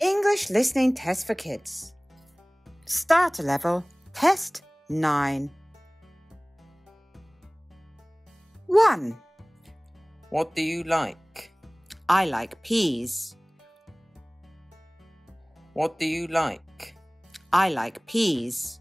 English Listening Test for Kids. Starter level, Test 9. 1. What do you like? I like peas. What do you like? I like peas.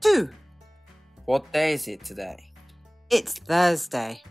2. What day is it today? It's Thursday.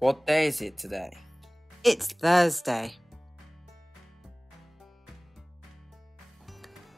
What day is it today? It's Thursday.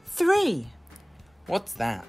3. What's that?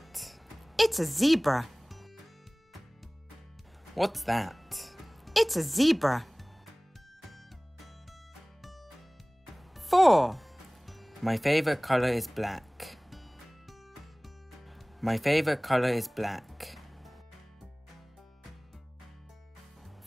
It's a zebra. What's that? It's a zebra. 4. My favorite color is black. My favorite color is black.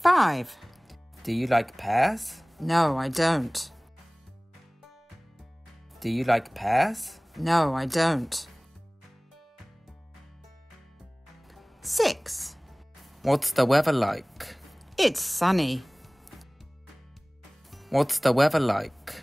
5. Do you like pears? No, I don't. Do you like pears? No, I don't. 6. What's the weather like? It's sunny. What's the weather like?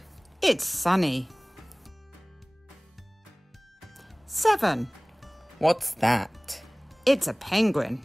It's sunny. 7. What's that? It's a penguin.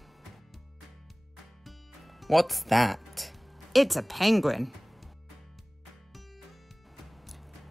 What's that? It's a penguin.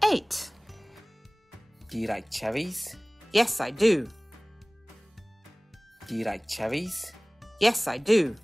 8. Do you like cherries? Yes, I do. Do you like cherries? Yes, I do.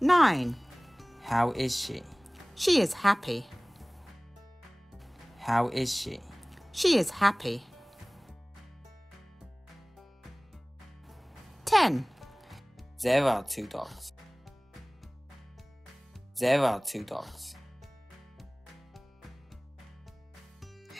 9. How is she? She is happy. How is she? She is happy. 10. There are two dogs. There are two dogs.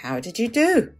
How did you do?